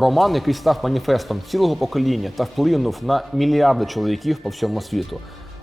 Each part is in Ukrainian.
Роман, який став маніфестом цілого покоління та вплинув на мільярди чоловіків по всьому світу.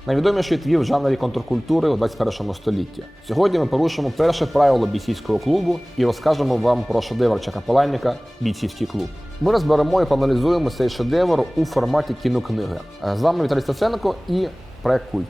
Найвідоміший твір в жанрі контркультури у 21 столітті. Сьогодні ми порушимо перше правило бійцівського клубу і розкажемо вам про шедевр Чака Бійцівський клуб. Ми розберемо і проаналізуємо цей шедевр у форматі кінокниги. З вами Віталій Стаценко і проект Культ.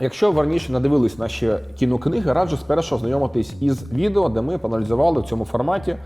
Якщо ви раніше не дивились наші кінокниги, раджу спершу ознайомитись із відео, де ми проаналізували в цьому форматі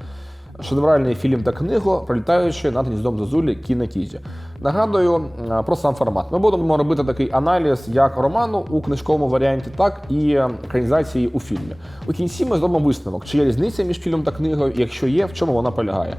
шедевральний фільм та книгу, пролітаючи над гніздом Зозулі кінокізі. Нагадую е, про сам формат. Ми будемо робити такий аналіз як роману у книжковому варіанті, так і екранізації у фільмі. У кінці ми зробимо висновок, чи є різниця між фільмом та книгою, якщо є, в чому вона полягає.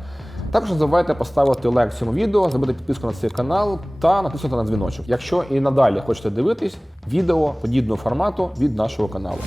Також не забувайте поставити лайк цьому відео, зробити підписку на цей канал та натиснути на дзвіночок, якщо і надалі хочете дивитись відео подібного формату від нашого каналу.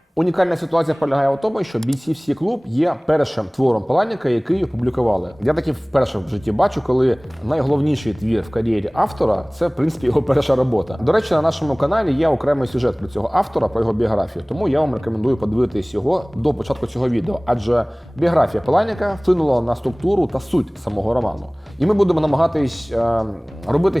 Унікальна ситуація полягає у тому, що бійці всі клуб є першим твором Паланіка, який опублікували. Я таки вперше в житті бачу, коли найголовніший твір в кар'єрі автора це в принципі його перша робота. До речі, на нашому каналі є окремий сюжет про цього автора, про його біографію. Тому я вам рекомендую подивитись його до початку цього відео, адже біографія Паланіка вплинула на структуру та суть самого роману. І ми будемо намагатись е, робити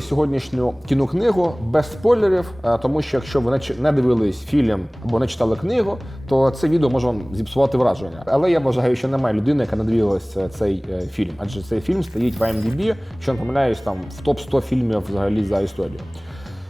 сьогоднішню кінокнигу без спойлерів, е, тому що якщо ви не, дивились фільм або не читали книгу, то це відео може вам зіпсувати враження. Але я вважаю, що немає людини, яка не дивилась е, цей е, фільм, адже цей фільм стоїть в IMDb, якщо не помиляюсь, там в топ 100 фільмів взагалі за історію.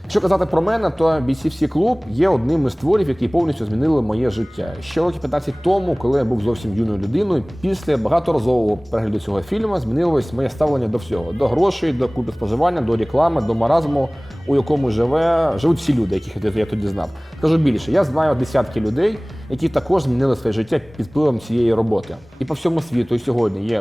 Якщо казати про мене, то бійцівський клуб є одним із творів, які повністю змінили моє життя. Ще років 15 тому, коли я був зовсім юною людиною, після багаторазового перегляду цього фільму змінилось моє ставлення до всього: до грошей, до культу споживання, до реклами, до маразму, у якому живе живуть всі люди, яких я тоді знав. Кажу більше, я знаю десятки людей, які також змінили своє життя під впливом цієї роботи. І по всьому світу і сьогодні є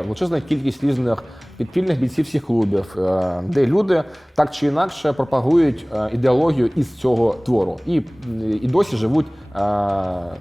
величезна кількість різних підпільних бійців всіх клубів, е, де люди так чи інакше пропагують е, ідеологію із цього твору і, і досі живуть е,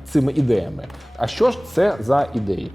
цими ідеями. А що ж це за ідеї?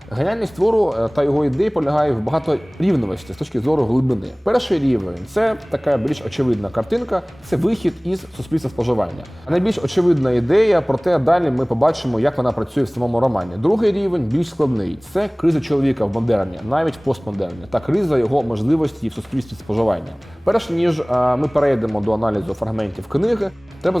Геніальність твору е, та його ідеї полягає в багаторівновості з точки зору глибини. Перший рівень це така більш очевидна картинка, це вихід із суспільства споживання. А найбільш очевидна ідея, проте далі ми побачимо, як вона працює в самому романі. Другий рівень більш складний це криза чоловіка в модерні, навіть постмодерні, та криза його можливості в суспільстві споживання. Перш ніж е, ми перейдемо до аналізу фрагментів книги, треба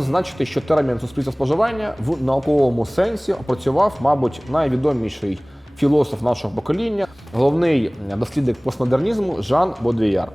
зазначити, що термін суспільства споживання в науковому сенсі опрацював, мабуть, найвідоміший філософ нашого покоління, головний дослідник постмодернізму Жан Бодріяр.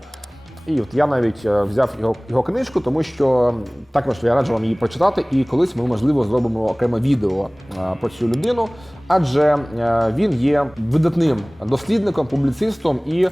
І от я навіть е, взяв його, його книжку, тому що також я раджу вам її прочитати, і колись ми, можливо, зробимо окреме відео е, про цю людину, адже е, він є видатним дослідником, публіцистом, і е,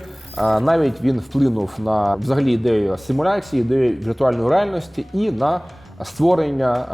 навіть він вплинув на взагалі ідею симуляції, ідею віртуальної реальності і на створення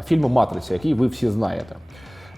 е, фільму Матриця, який ви всі знаєте.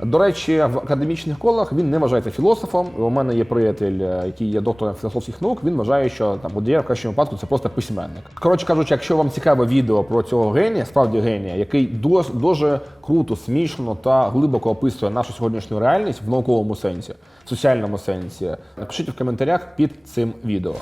До речі, в академічних колах він не вважається філософом. У мене є приятель, е, який є доктором філософських наук. Він вважає, що там Бодрієр в кращому випадку це просто письменник. Коротше кажучи, якщо вам цікаве відео про цього генія, справді генія, який дос- дуже круто, смішно та глибоко описує нашу сьогоднішню реальність в науковому сенсі, в соціальному сенсі, напишіть в коментарях під цим відео.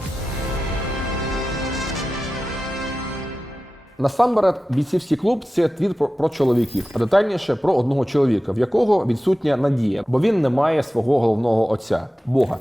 Насамперед, бійцівський клуб це твір про, про чоловіків, а детальніше про одного чоловіка, в якого відсутня надія, бо він не має свого головного отця Бога.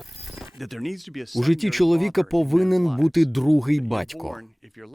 У житті чоловіка повинен бути другий батько.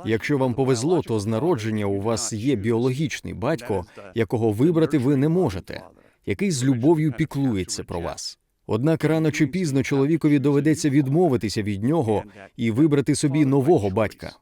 Якщо вам повезло, то з народження у вас є біологічний батько, якого вибрати ви не можете, який з любов'ю піклується про вас. Однак рано чи пізно чоловікові доведеться відмовитися від нього і вибрати собі нового батька.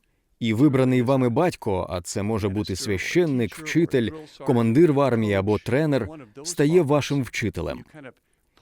І вибраний вами батько, а це може бути священник, вчитель, командир в армії або тренер, стає вашим вчителем.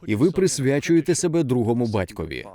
І ви присвячуєте себе другому батькові.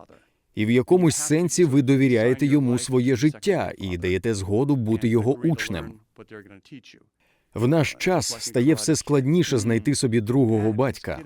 І в якомусь сенсі ви довіряєте йому своє життя і даєте згоду бути його учнем. В наш час стає все складніше знайти собі другого батька.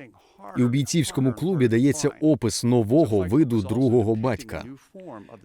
І у бійцівському клубі дається опис нового виду другого батька.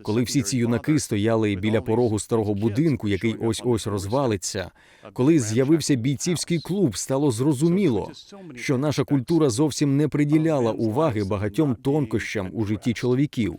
Коли всі ці юнаки стояли біля порогу старого будинку, який ось ось розвалиться, коли з'явився бійцівський клуб, стало зрозуміло, що наша культура зовсім не приділяла уваги багатьом тонкощам у житті чоловіків,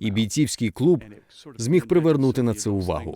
і бійцівський клуб зміг привернути на це увагу.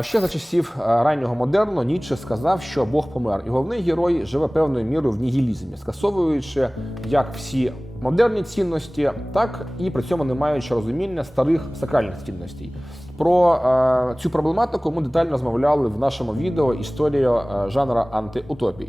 Ще за часів е, раннього модерну Ніцше сказав, що Бог помер, і головний герой живе певною мірою в нігілізмі, скасовуючи як всі модерні цінності, так і при цьому не маючи розуміння старих сакральних цінностей. Про е, цю проблематику ми детально розмовляли в нашому відео історія е, жанра антиутопій.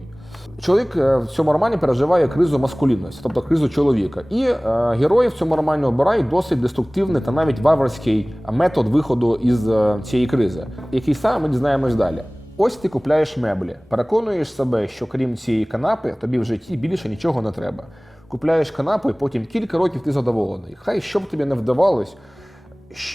Чоловік е, в цьому романі переживає кризу маскулінності, тобто кризу чоловіка. І е, герої в цьому романі обирають досить деструктивний та навіть варварський метод виходу із е, цієї кризи, який саме ми дізнаємось далі. Ось ти купляєш меблі, переконуєш себе, що крім цієї канапи, тобі в житті більше нічого не треба. Купляєш канапу, і потім кілька років ти задоволений. Хай що б тобі не вдавалось,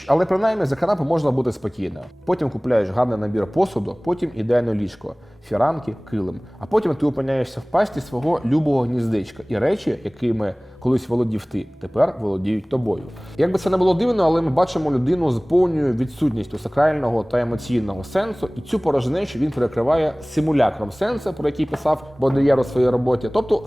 Але принаймні за канапи можна бути спокійно. Потім купляєш гарний набір посуду, потім ідеальне ліжко, фіранки, килим. А потім ти опиняєшся в пасті свого любого гніздечка, і речі, якими колись володів ти, тепер володіють тобою. Як би це не було дивно, але ми бачимо людину з повною відсутністю сакрального та емоційного сенсу, і цю порожнечу він перекриває симулякром сенсу, про який писав Бодеєр у своїй роботі, тобто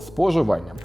споживанням.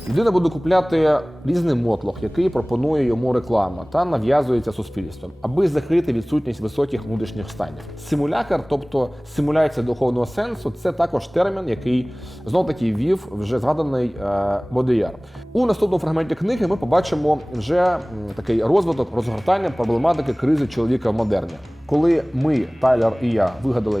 Людина буде купляти різний мотлох, який пропонує йому реклама та нав'язується суспільством, аби закрити відсутність високих внутрішніх станів. Симулякр, тобто симуляція духовного сенсу, це також термін, який знов таки ввів вже згаданий е, Бодеяр. У наступному фрагменті книги ми побачимо вже такий розвиток розгортання проблематики кризи чоловіка в модерні. Коли ми, Тайлер і я, вигадали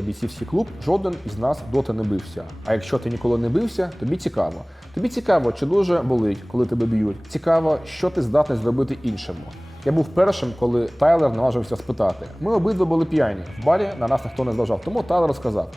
бійцівський клуб, жоден із нас доти не бився. А якщо ти ніколи не бився, тобі цікаво. Тобі цікаво, чи дуже болить, коли тебе б'ють. Цікаво, що ти здатний зробити іншому. Я був першим, коли Тайлер наважився спитати. Ми обидва були п'яні. В барі на нас ніхто не зважав. Тому Тайлер сказав: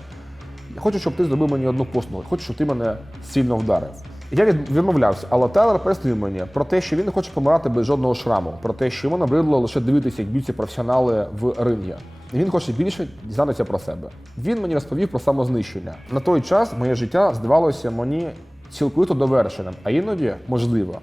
Я хочу, щоб ти зробив мені одну послугу, хочу, щоб ти мене сильно вдарив. Я відмовлявся, але Тайлер пояснив мені про те, що він не хоче помирати без жодного шраму, про те, що йому набридло лише дивитися, як б'ються професіонали в рингі. Він хоче більше дізнатися про себе. Він мені розповів про самознищення. На той час моє життя здавалося мені цілковито довершеним, а іноді, можливо,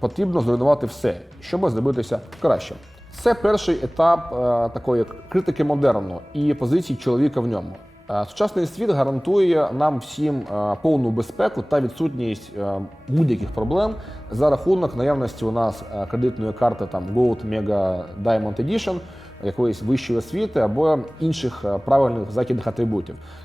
потрібно зруйнувати все, щоб зробитися кращим. Це перший етап е, такої критики модерну і позицій чоловіка в ньому. Е, Сучасний світ гарантує нам всім е, повну безпеку та відсутність е, будь-яких проблем за рахунок наявності у нас е, кредитної карти там Gold, Mega, Diamond Edition, якоїсь вищої освіти або інших е, правильних західних атрибутів.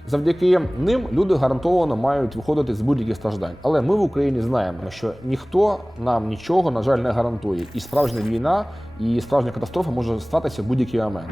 Завдяки ним люди гарантовано мають виходити з будь-яких страждань. Але ми в Україні знаємо, що ніхто нам нічого, на жаль, не гарантує. І справжня війна, і справжня катастрофа може статися в будь-який момент.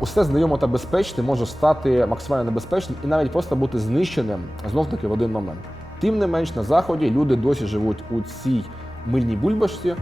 Усе знайоме та безпечне може стати максимально небезпечним і навіть просто бути знищеним знов таки в один момент. Тим не менш, на заході люди досі живуть у цій мильній бульбашці,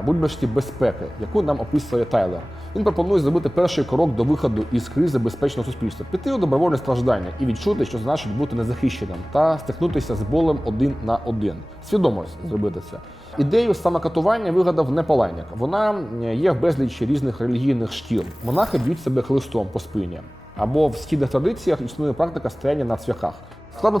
бульбашці безпеки, яку нам описує Тайлер. Він пропонує зробити перший крок до виходу із кризи безпечного суспільства, піти у добровольне страждання і відчути, що значить бути незахищеним, та стикнутися з болем один на один. Свідомо зробити це. Ідею самокатування вигадав не Палайник. Вона е, є в безлічі різних релігійних шкіл. Монахи б'ють себе хлистом по спині. Або в східних традиціях існує практика стояння на цвяхах. Складно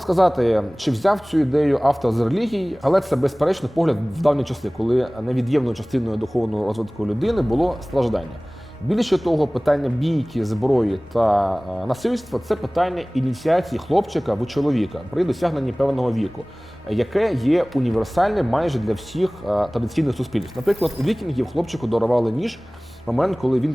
сказати, чи взяв цю ідею автор з релігій, але це безперечно погляд в давні часи, коли невід'ємною частиною духовного розвитку людини було страждання. Більше того, питання бійки, зброї та е, насильства це питання ініціації хлопчика в чоловіка при досягненні певного віку, яке є універсальним майже для всіх е, традиційних суспільств. Наприклад, у вікінгів хлопчику дарували ніж в момент, коли він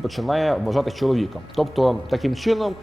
починає вважати чоловіком. Тобто, таким чином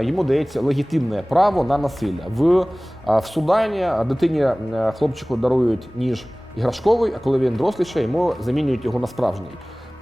йому дається легітимне право на насилля. В, е, в Судані дитині е, хлопчику дарують ніж іграшковий, а коли він доросліше, йому замінюють його на справжній.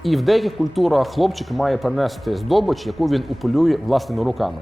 І в деяких культурах хлопчик має принести здобич, яку він уполює власними руками.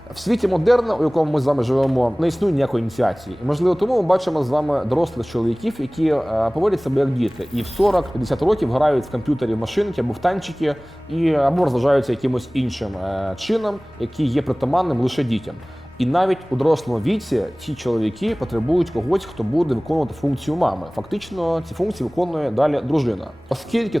В світі модерна, у якому ми з вами живемо, не існує ніякої ініціації. І можливо, тому ми бачимо з вами дорослих чоловіків, які е, поводять себе як діти, і в 40-50 років грають в комп'ютері в машинки або в танчики, і або розважаються якимось іншим е, чином, який є притаманним лише дітям. І навіть у дорослому віці ці чоловіки потребують когось, хто буде виконувати функцію мами. Фактично, ці функції виконує далі дружина. Оскільки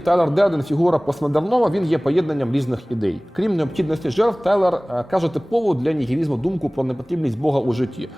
Тайлер Дерден фігура постмодернова, він є поєднанням різних ідей. Крім необхідності жертв, Тайлер е, каже типову для нігілізму думку про непотрібність Бога у житті.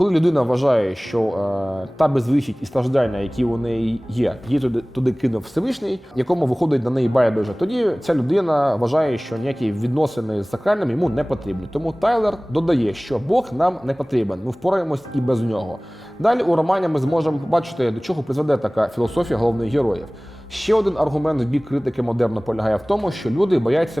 Коли людина вважає, що е, та безвихідь і страждання, які у неї є, її туди, туди кинув Всевишній, якому виходить на неї байдуже, тоді ця людина вважає, що ніякі відносини з сакральним йому не потрібні. Тому Тайлер додає, що Бог нам не потрібен, ми впораємось і без нього. Далі у романі ми зможемо побачити, до чого призведе така філософія головних героїв. Ще один аргумент в бік критики модерну полягає в тому, що люди бояться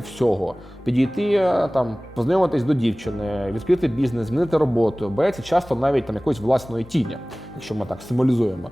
всього: підійти е, там, познайомитись до дівчини, відкрити бізнес, змінити роботу, бояться часто навіть там якоїсь власної тіні, якщо ми так символізуємо.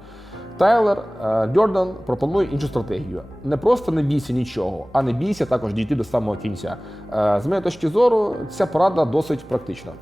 Тайлер е, Дьордан пропонує іншу стратегію: не просто не бійся нічого, а не бійся також дійти до самого кінця. Е, З моєї точки зору, ця порада досить практична.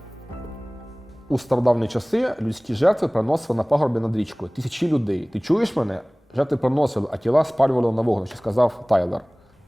У стародавні часи людські жертви приносили на пагорбі над річкою тисячі людей. Ти чуєш мене? Жертви приносили, а тіла спалювали на вогнищі, сказав Тайлер.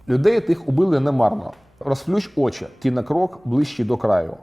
Людей тих убили немарно. Розплющ очі, ти на крок ближчий до краю.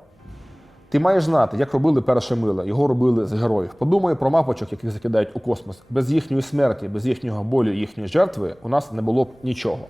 Ти маєш знати, як робили перше мило. Його робили з героїв. Подумай про мапочок, яких закидають у космос. Без їхньої смерті, без їхнього болю, їхньої жертви у нас не було б нічого.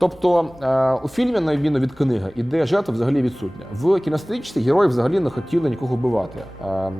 Тобто е, у фільмі, на відміну від книги, ідея жертви взагалі відсутня. В кінострічці герої взагалі не хотіли нікого вбивати. Е,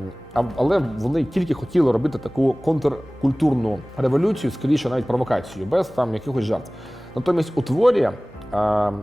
але вони тільки хотіли робити таку контркультурну революцію, скоріше навіть провокацію, без там якихось жертв. Натомість у творі е,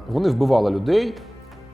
вони вбивали людей,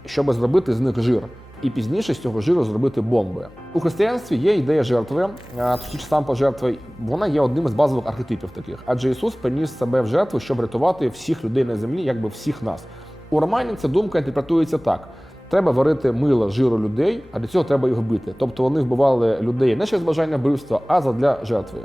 щоб зробити з них жир. І пізніше з цього жиру зробити бомби. У християнстві є ідея жертви, точніше сам пожертви. Вона є одним із базових архетипів таких. Адже Ісус приніс себе в жертву, щоб рятувати всіх людей на землі, якби всіх нас. У романі ця думка інтерпретується так: треба варити мило з жиру людей, а для цього треба їх бити. Тобто вони вбивали людей не через бажання вбивства, а задля жертви.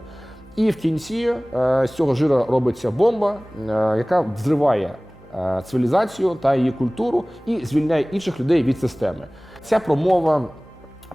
І в кінці е, з цього жира робиться бомба, е, яка взриває е, цивілізацію та її культуру і звільняє інших людей від системи. Ця промова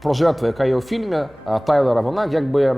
про жертву, яка є у фільмі е, Тайлера, вона якби е,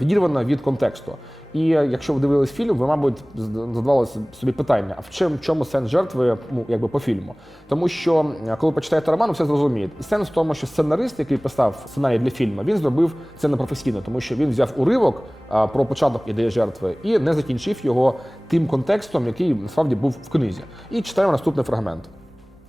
відірвана від контексту. І е, якщо ви дивились фільм, ви, мабуть, задавали собі питання: а в чому, чому сенс жертви ну, якби по фільму? Тому що коли почитаєте роман, все зрозумієте. Сенс в тому, що сценарист, який писав сценарій для фільму, він зробив це непрофесійно, тому що він взяв уривок про початок ідеї жертви і не закінчив його тим контекстом, який насправді був в книзі. І читаємо наступний фрагмент.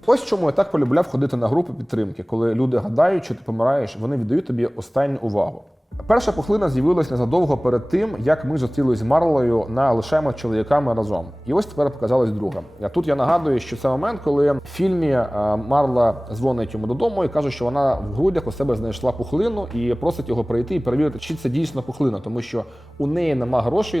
Ось чому я так полюбляв ходити на групи підтримки, коли люди гадають, що ти помираєш, вони віддають тобі останню увагу. Перша пухлина з'явилась незадовго перед тим, як ми зустрілись з Марлою на лишаємо чоловіками разом. І ось тепер показалась друга. А тут я нагадую, що це момент, коли в фільмі е, Марла дзвонить йому додому і каже, що вона в грудях у себе знайшла пухлину і просить його прийти і перевірити, чи це дійсно пухлина, тому що у неї нема грошей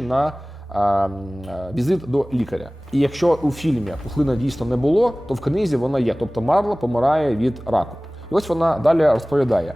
на візит до лікаря. І якщо у фільмі пухлина дійсно не було, то в книзі вона є. Тобто Марла помирає від раку. І ось вона далі розповідає.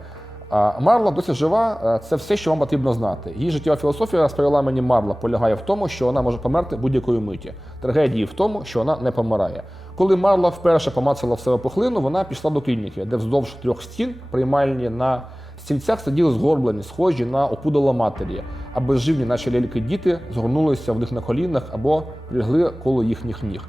Марла досі жива, е, це все, що вам потрібно знати. Її життєва філософія розповіла мені Марла, полягає в тому, що вона може померти будь-якої миті. Трагедії в тому, що вона не помирає. Коли Марла вперше помацала в себе пухлину, вона пішла до клініки, де вздовж трьох стін приймальні на стільцях сиділи згорблені, схожі на опудала матері, а безживні наші ляльки діти згорнулися в них на колінах або лягли коло їхніх ніг.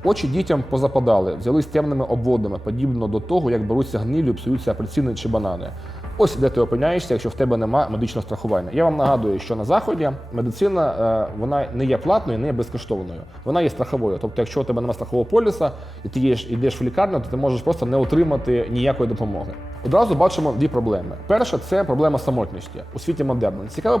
Очі дітям позападали, взялись темними обводами, подібно до того, як беруться гнилі, псуються апельсини чи банани. Ось де ти опиняєшся, якщо в тебе немає медичного страхування. Я вам нагадую, що на заході медицина е, вона не є платною, не є безкоштовною. Вона є страховою. Тобто, якщо у тебе немає страхового поліса і ти йдеш, в лікарню, то ти можеш просто не отримати ніякої допомоги. Одразу бачимо дві проблеми. Перша це проблема самотності у світі модерну. Цікавий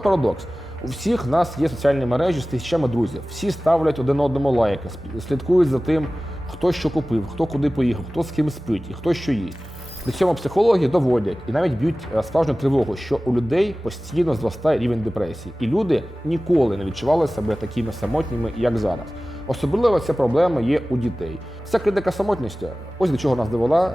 парадокс. У всіх нас є соціальні мережі з тисячами друзів. Всі ставлять один одному лайки, слідкують за тим, хто що купив, хто куди поїхав, хто з ким спить і хто що їсть. При цьому психологи доводять і навіть б'ють е, справжню тривогу, що у людей постійно зростає рівень депресії, і люди ніколи не відчували себе такими самотніми, як зараз. Особливо ця проблема є у дітей. Це критика самотності. Ось до чого нас довела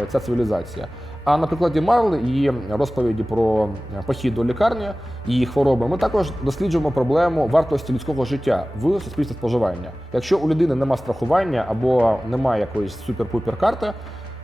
е, ця цивілізація. А на прикладі Марли її розповіді про е, похід до лікарні, її хвороби, ми також досліджуємо проблему вартості людського життя в суспільстві споживання. Якщо у людини немає страхування або немає якоїсь супер-пупер карти,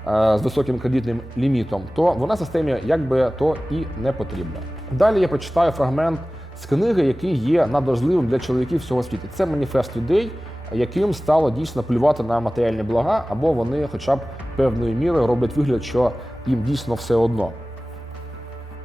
з високим кредитним лімітом, то вона системі якби то і не потрібна. Далі я прочитаю фрагмент з книги, який є надважливим для чоловіків всього світу. Це маніфест людей, яким стало дійсно плювати на матеріальні блага, або вони, хоча б певною мірою, роблять вигляд, що їм дійсно все одно.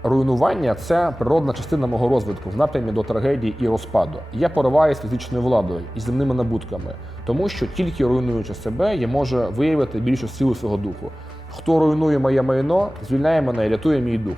Руйнування це природна частина мого розвитку в напрямі до трагедії і розпаду. Я пориваюся фізичною владою і земними набутками, тому що тільки руйнуючи себе, я можу виявити більшу силу свого духу. Хто руйнує моє майно, звільняє мене і рятує мій дух.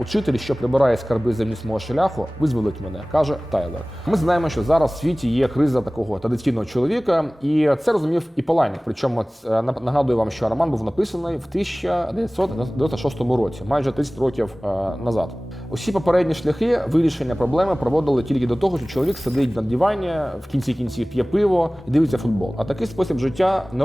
Учитель, що прибирає скарби з мого шляху, визволить мене, каже Тайлер. Ми знаємо, що зараз в світі є криза такого традиційного чоловіка, і це розумів і Паланік. Причому на- нагадую вам, що роман був написаний в 1996 році, майже 30 років е, назад. Усі попередні шляхи вирішення проблеми проводили тільки до того, що чоловік сидить на дивані, в кінці кінців п'є пиво і дивиться футбол. А такий спосіб життя не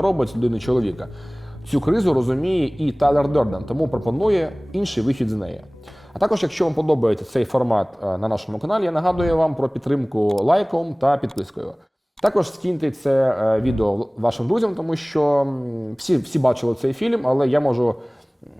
робить людини чоловіка. Цю кризу розуміє і Тайлер Дерден, тому пропонує інший вихід з неї. А також, якщо вам подобається цей формат е, на нашому каналі, я нагадую вам про підтримку лайком та підпискою. Також скиньте це е, відео вашим друзям, тому що всі, всі бачили цей фільм, але я можу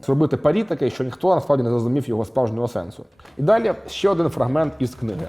зробити парі таке, що ніхто насправді не зрозумів його справжнього сенсу. І далі ще один фрагмент із книги.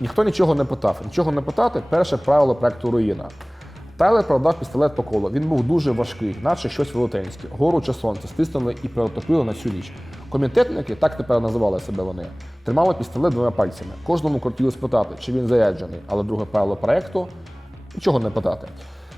Ніхто нічого не питав. Нічого не питати перше правило проекту Руїна. Тайлер продав пістолет по колу. Він був дуже важкий, наче щось велетенське. Гору чи сонце стиснули і перетопили на всю ніч. Комітетники, так тепер називали себе вони, тримали пістолет двома пальцями. Кожному хотіли спитати, чи він заряджений, але друге правило проекту нічого не питати.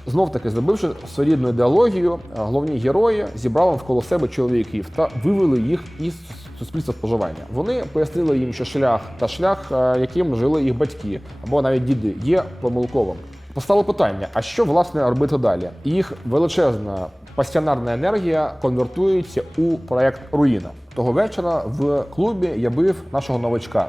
Знов таки, зробивши своєрідну ідеологію, головні герої зібрали навколо себе чоловіків та вивели їх із суспільства споживання. Вони пояснили їм, що шлях та шлях, яким жили їх батьки або навіть діди, є помилковим. Постало питання: а що власне робити далі? Їх величезна пасіонарна енергія конвертується у проект Руїна. Того вечора в клубі я бив нашого новачка,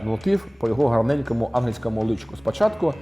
молотив по його гарненькому англійському личку. Спочатку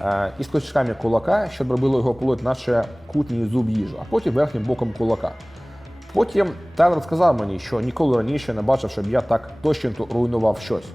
е, із точками кулака, що робило його полот, наче кутній зуб їжу, а потім верхнім боком кулака. Потім Тайлер сказав мені, що ніколи раніше не бачив, щоб я так точно руйнував щось.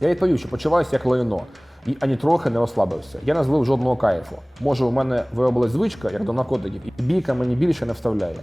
Я відповів, що почуваюся як лайно, і ані трохи не розслабився. Я не злив жодного кайфу. Може, у мене виробилась звичка, як до наркотиків, і бійка мені більше не вставляє.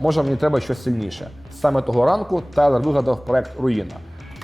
Може, мені треба щось сильніше. Саме того ранку Тайлер вигадав проект Руїна.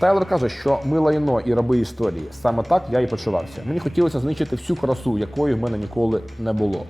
Тайлер каже, що ми лайно і раби історії. Саме так я і почувався. Мені хотілося знищити всю красу, якої в мене ніколи не було.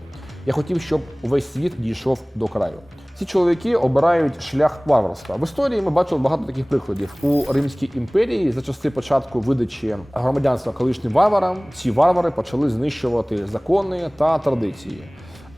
Я хотів, щоб увесь світ дійшов до краю. Ці чоловіки обирають шлях варварства. В історії ми бачили багато таких прикладів. У Римській імперії за часи початку видачі громадянства колишнім варварам ці варвари почали знищувати закони та традиції.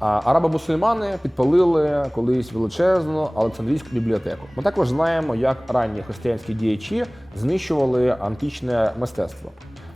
А араби-мусульмани підпалили колись величезну Олександрійську бібліотеку. Ми також знаємо, як ранні християнські діячі знищували античне мистецтво.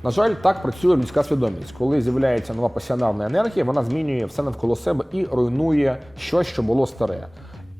На жаль, так працює людська свідомість. Коли з'являється нова пасіонарна енергія, вона змінює все навколо себе і руйнує щось, що було старе.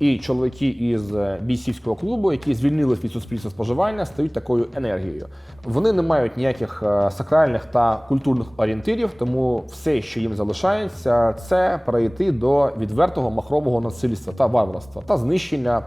І чоловіки із бійсівського бійцівського клубу, які звільнились від суспільства споживання, стають такою енергією. Вони не мають ніяких е, сакральних та культурних орієнтирів, тому все, що їм залишається, це перейти до відвертого махрового насильства та варварства та знищення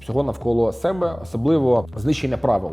всього навколо себе, особливо знищення правил.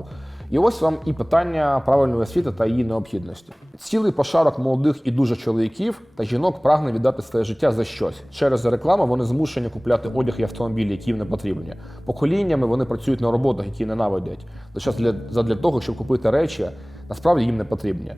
І ось вам і питання правильної освіти та її необхідності. Цілий пошарок молодих і дуже чоловіків та жінок прагне віддати своє життя за щось. Через рекламу вони змушені купляти одяг і автомобілі, які їм не потрібні. Поколіннями вони працюють на роботах, які ненавидять. Лише для, задля того, щоб купити речі, насправді їм не потрібні.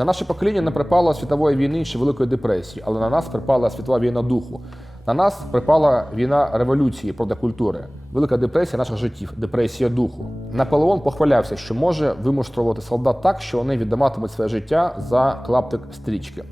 На наше покоління не припала світової війни чи Великої депресії, але на нас припала світова війна духу. На нас припала війна революції проти культури, велика депресія наших життів, депресія духу. Наполеон похвалявся, що може вимуштрувати солдат так, що вони віддаматимуть своє життя за клаптик стрічки.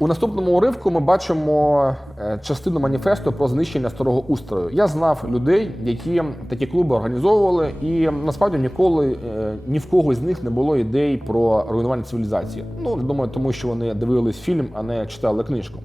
У наступному уривку ми бачимо е, частину маніфесту про знищення старого устрою. Я знав людей, які такі клуби організовували, і насправді ніколи е, ні в кого з них не було ідей про руйнування цивілізації. Ну думаю, тому що вони дивились фільм, а не читали книжку.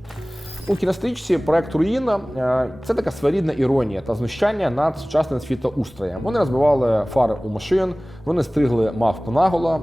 У кінострічці проект Руїна е, це така своєрідна іронія та знущання над сучасним світоустроєм. Вони розбивали фари у машин, вони стригли мавпу наголо.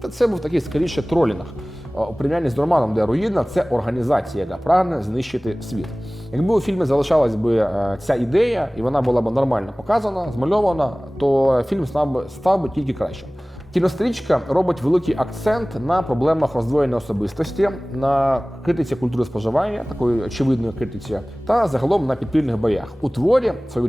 Та це був такий скоріше тролінг. Е, У порівнянні з романом, де руїна це організація, яка прагне знищити світ. Якби у фільмі залишалась би е, ця ідея, і вона була б нормально показана, змальована, то фільм став би, став би тільки кращим. Кінострічка робить великий акцент на проблемах роздвоєння особистості, на критиці культури споживання, такої очевидної критиці, та загалом на підпільних боях. У творі, в свою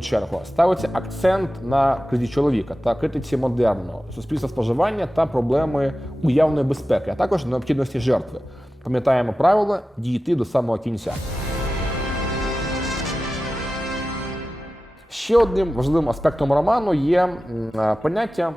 чергу, ставиться акцент на критиці чоловіка та критиці модерного суспільства споживання та проблеми уявної безпеки, а також необхідності жертви. Пам'ятаємо правило дійти до самого кінця. Ще одним важливим аспектом роману є поняття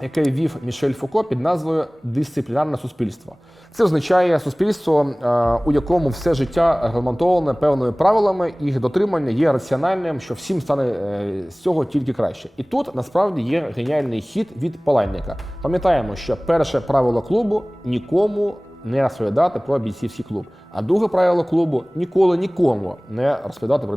яке ввів Мішель Фуко під назвою Дисциплінарне суспільство. Це означає суспільство, е, у якому все життя регламентоване певними правилами, їх дотримання є раціональним, що всім стане е, з цього тільки краще. І тут насправді є геніальний хід від Палайника. Пам'ятаємо, що перше правило клубу нікому не розповідати про бійцівський клуб. А друге правило клубу ніколи нікому не розповідати про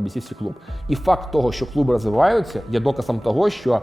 бійцівський клуб. І факт того, що клуби розвиваються, є доказом того, що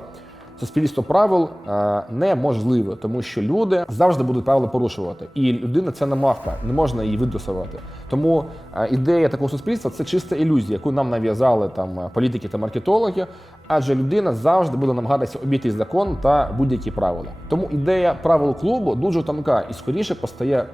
суспільство правил е, неможливе, тому що люди завжди будуть правила порушувати. І людина це не мавпа, не можна її видресувати. Тому е, ідея такого суспільства це чиста ілюзія, яку нам нав'язали там е, політики та маркетологи. Адже людина завжди буде намагатися обійти закон та будь-які правила. Тому ідея правил клубу дуже тонка і скоріше постає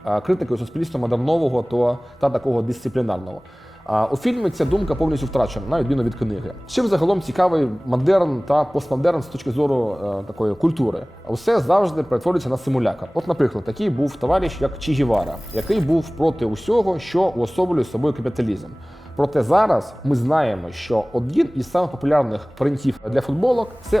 критикою суспільства модернового та такого дисциплінарного. А у фільмі ця думка повністю втрачена, на відміну від книги. Чим загалом цікавий модерн та постмодерн з точки зору е, такої культури. Усе завжди перетворюється на симулякр. От, наприклад, такий був товариш, як Чі Гівара, який був проти усього, що уособлює собою капіталізм. Проте зараз ми знаємо, що один із самих популярних принтів для футболок це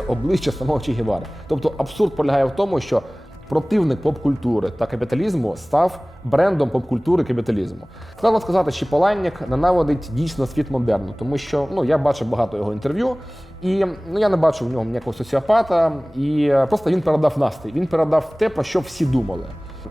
обличчя самого Чі Гівари. Тобто абсурд полягає в тому, що противник поп-культури та капіталізму став брендом поп-культури капіталізму. Складно сказати, що Паланник ненавидить дійсно світ модерну, тому що ну я бачив багато його інтерв'ю, і ну я не бачив в ньому ніякого соціопата, і е, просто він передав настрій. Він передав те, про що всі думали.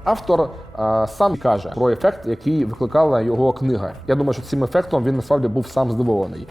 Автор е, сам каже про ефект, який викликала його книга. Я думаю, що цим ефектом він насправді був сам здивований.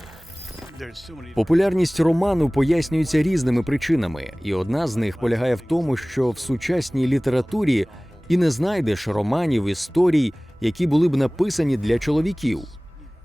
Популярність роману пояснюється різними причинами, і одна з них полягає в тому, що в сучасній літературі і не знайдеш романів історій, які були б написані для чоловіків.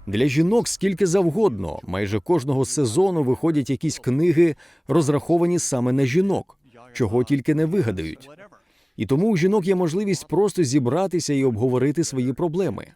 Для жінок скільки завгодно, майже кожного сезону виходять якісь книги, розраховані саме на жінок, чого тільки не вигадають. І тому у жінок є можливість просто зібратися і обговорити свої проблеми.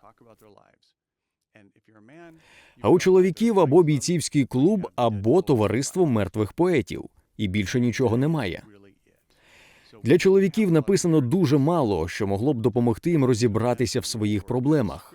А у чоловіків або бійцівський клуб, або товариство мертвих поетів, і більше нічого немає. Для чоловіків написано дуже мало, що могло б допомогти їм розібратися в своїх проблемах.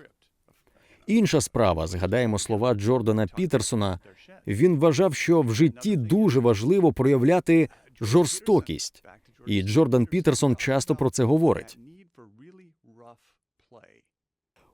Інша справа, згадаємо слова Джордана Пітерсона. Він вважав, що в житті дуже важливо проявляти жорстокість, і Джордан Пітерсон часто про це говорить.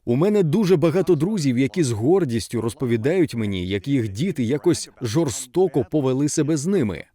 У мене дуже багато друзів, які з гордістю розповідають мені, як їх діти якось жорстоко повели себе з ними.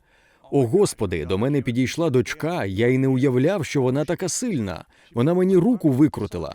О господи, до мене підійшла дочка, я й не уявляв, що вона така сильна. Вона мені руку викрутила.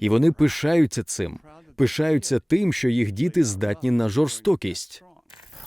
І вони пишаються цим, пишаються тим, що їх діти здатні на жорстокість.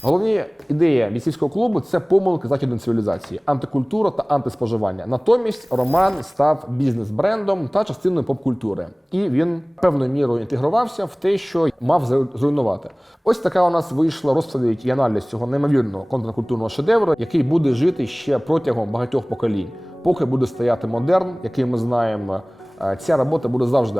Головні ідеї бійцівського клубу це помилки західної цивілізації, антикультура та антиспоживання. Натомість роман став бізнес-брендом та частиною поп-культури, і він певною мірою інтегрувався в те, що мав зруйнувати. Ось така у нас вийшла розповідь і аналіз цього неймовірного контркультурного шедевру, який буде жити ще протягом багатьох поколінь, поки буде стояти модерн, який ми знаємо. Е, Ця робота буде завжди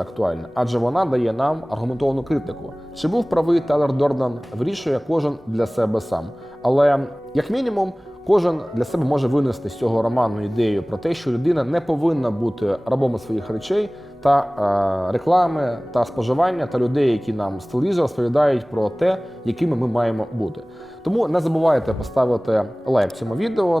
актуальна, адже вона дає нам аргументовану критику. Чи був правий Тайлер Дордан, вирішує кожен для себе сам. Але як мінімум, кожен для себе може винести з цього роману ідею про те, що людина не повинна бути рабом своїх речей та е, реклами та споживання та людей, які нам з телевізора розповідають про те, якими ми маємо бути. Тому не забувайте поставити лайк цьому відео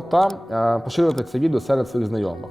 та е, поширити це відео серед своїх знайомих.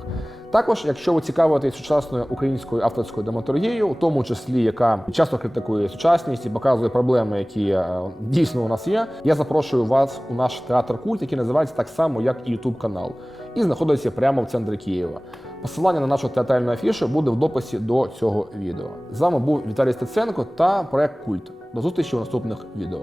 Також, якщо ви цікавитесь сучасною українською авторською драматургією, у тому числі яка часто критикує сучасність і показує проблеми, які е, дійсно у нас є, я запрошую вас у наш театр культ, який називається так само, як і YouTube канал, і знаходиться прямо в центрі Києва. Посилання на нашу театральну афішу буде в дописі до цього відео. З вами був Віталій Стеценко та проект Культ. До зустрічі у наступних відео.